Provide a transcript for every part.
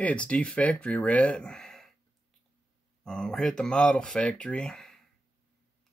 Hey, it's D Factory Rat. Uh, we're here at the model factory.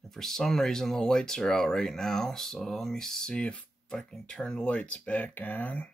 And for some reason the lights are out right now. So let me see if I can turn the lights back on.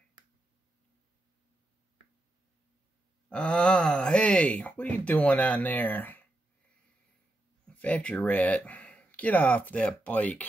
Ah, hey, what are you doing on there? Factory Rat, get off that bike.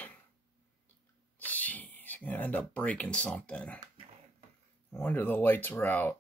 Jeez, you're gonna end up breaking something. I wonder the lights were out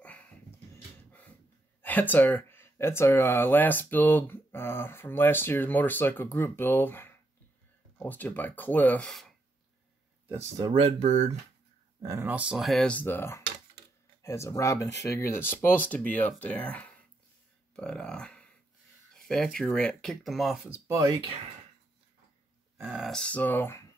that's our that's our uh, last build uh, from last year's motorcycle group build, hosted by Cliff. That's the Redbird, and it also has the has a Robin figure that's supposed to be up there, but uh, factory rat kicked him off his bike. Uh, so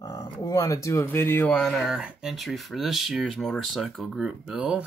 um, we want to do a video on our entry for this year's motorcycle group build.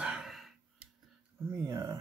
Let me uh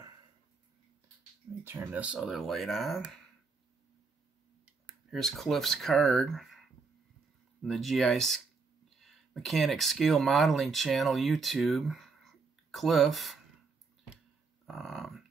let me turn this other light on. Here's Cliff's card. The GI Mechanic Scale Modeling Channel YouTube. Cliff. Um,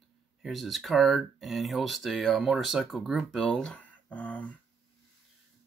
here's his card, and he hosts a uh, motorcycle group build. Um,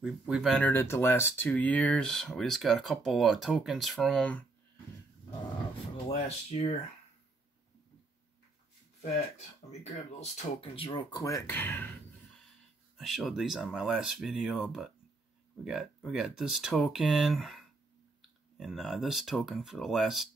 we, we've entered it the last two years. We just got a couple uh, tokens from him uh, for the last year fact, let me grab those tokens real quick. I showed these on my last video, but we got we got this token and uh, this token for the last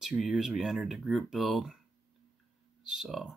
two years we entered the group build. So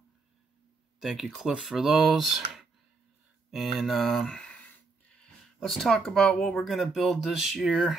thank you, Cliff, for those. And uh, let's talk about what we're going to build this year.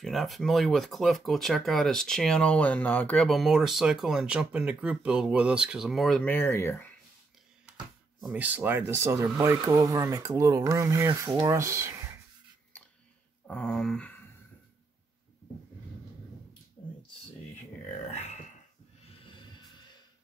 If you're not familiar with Cliff, go check out his channel and uh, grab a motorcycle and jump into group build with us because the more the merrier. Let me slide this other bike over and make a little room here for us. Um, let's see here.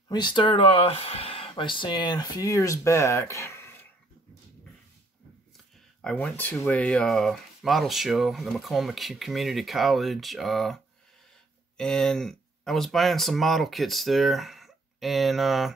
Let me start off by saying a few years back, I went to a uh, model show, the Macomb Community College, uh, and I was buying some model kits there, and uh,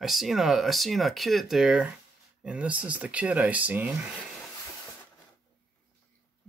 I seen a I seen a kit there, and this is the kit I seen.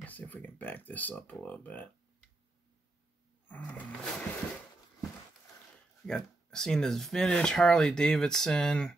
Let's see if we can back this up a little bit. Um, I got seen this vintage Harley Davidson,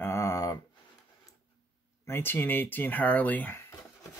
uh, 1918 Harley.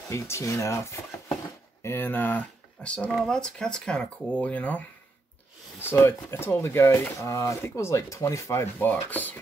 18F. And uh, I said, oh, that's, that's kind of cool, you know. So I, I told the guy, uh, I think it was like 25 bucks.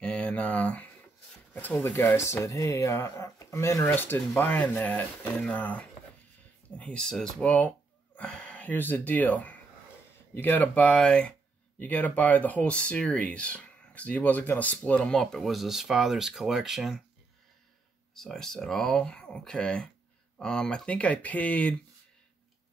And uh, I told the guy, I said, hey, uh, I'm interested in buying that. And, uh, and he says, well, here's the deal. You got to buy, you got to buy the whole series. Because he wasn't going to split them up. It was his father's collection. So I said, oh, okay. Um, I think I paid,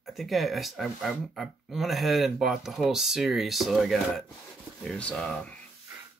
I think I, I, I, I went ahead and bought the whole series. So I got, there's, uh,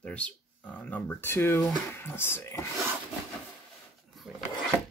there's uh, number two. Let's see.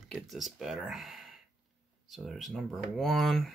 Get this better. So there's number one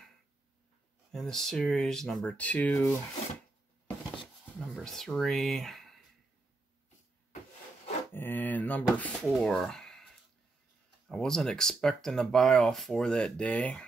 in the series, number two, number three, and number four. I wasn't expecting to buy all four that day,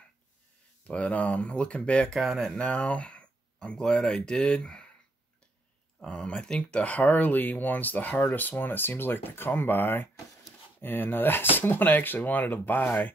but um, looking back on it now, I'm glad I did. Um, I think the Harley one's the hardest one. It seems like to come by, and uh, that's the one I actually wanted to buy.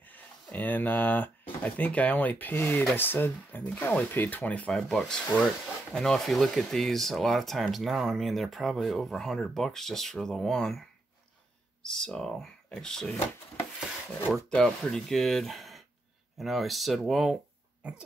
And uh, I think I only paid. I said I think I only paid 25 bucks for it. I know if you look at these a lot of times now, I mean they're probably over 100 bucks just for the one. So actually it worked out pretty good. And I always said, well,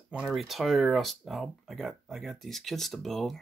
when I retire, I'll, I'll, I got I got these kits to build.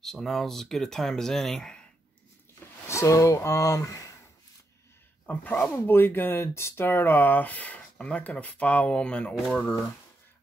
So now is as good a time as any. So um, I'm probably gonna start off. I'm not gonna follow them in order.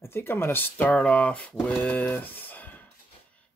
I think I'm gonna start off with.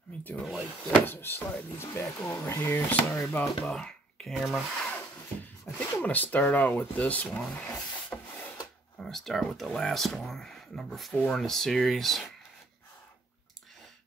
Let me do it like this. Slide these back over here. Sorry about the camera. I think I'm going to start out with this one. I'm going to start with the last one, number four in the series.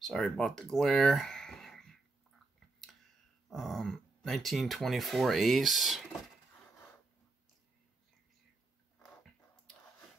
Sorry about the glare. Um, 1924 Ace.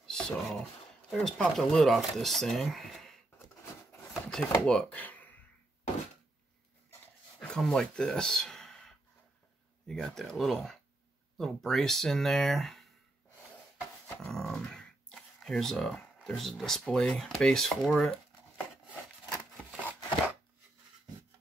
So, I just popped the lid off this thing. Take a look. Come like this. You got that little little brace in there. Um, here's a there's a display base for it.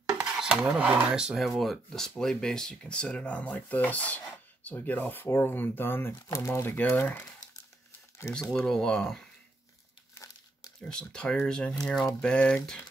So that'll be nice to have a display base you can set it on like this. So we get all four of them done and put them all together. Here's a little, uh, there's some tires in here all bagged.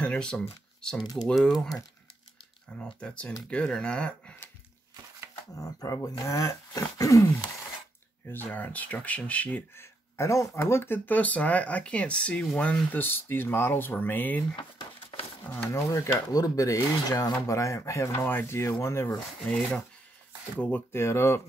And there's some, some glue. I, I don't know if that's any good or not. Uh, probably not. Here's our instruction sheet. I don't, I looked at this and I, I can't see when this these models were made. Uh, I know they've got a little bit of age on them, but I have no idea when they were made. I'll have to go look that up.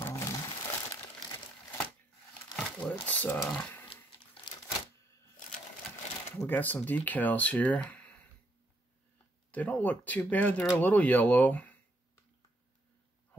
Um, let's, uh, we got some decals here. They don't look too bad. They're a little yellow.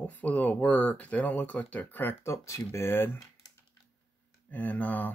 Hopefully they'll work. They don't look like they're cracked up too bad. And uh,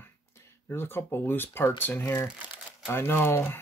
there's a couple loose parts in here. I know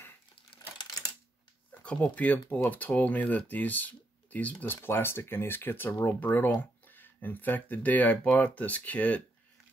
a couple people have told me that these these this plastic in these kits are real brittle. In fact, the day I bought this kit,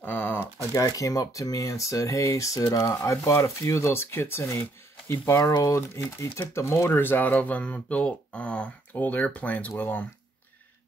uh, a guy came up to me and said, "Hey," said, uh, "I bought a few of those kits and he he borrowed he, he took the motors out of them and built uh, old airplanes with them."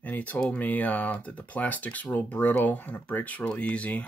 And he told me uh, that the plastic's real brittle and it breaks real easy.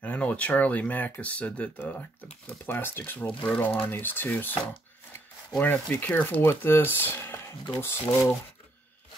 And I know Charlie Mack has said that the, the, the plastic's real brittle on these too, so we're going to have to be careful with this, go slow,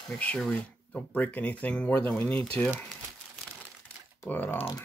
make sure we don't break anything more than we need to. But um,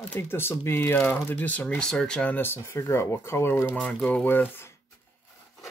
I think this will be, uh, I'll have to do some research on this and figure out what color we want to go with.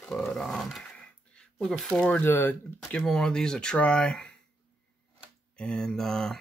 But um, looking forward to giving one of these a try. And uh,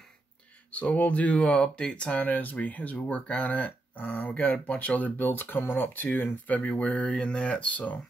so we'll do uh, updates on it as we as we work on it. Uh, we got a bunch of other builds coming up too in February and that. So,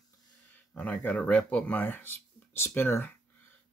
and I got to wrap up my spinner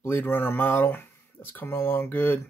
Blade Runner model. That's coming along good.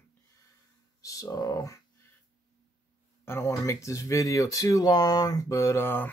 So, I don't want to make this video too long, but uh,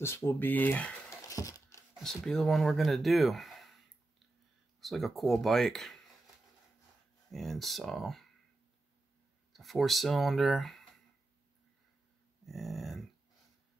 this will be this will be the one we're going to do. Looks like a cool bike. And so, a four cylinder. And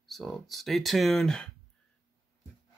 so stay tuned.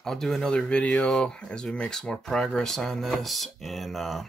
I'll do another video as we make some more progress on this. And uh,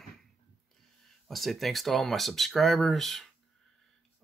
I'll say thanks to all my subscribers.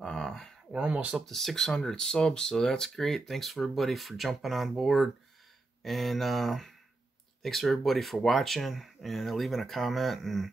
Uh, we're almost up to 600 subs, so that's great. Thanks for everybody for jumping on board. And uh, Thanks for everybody for watching and leaving a comment and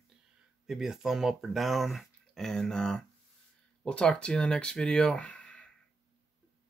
maybe a thumb up or down. And uh, we'll talk to you in the next video.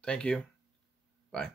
Thank you. Bye.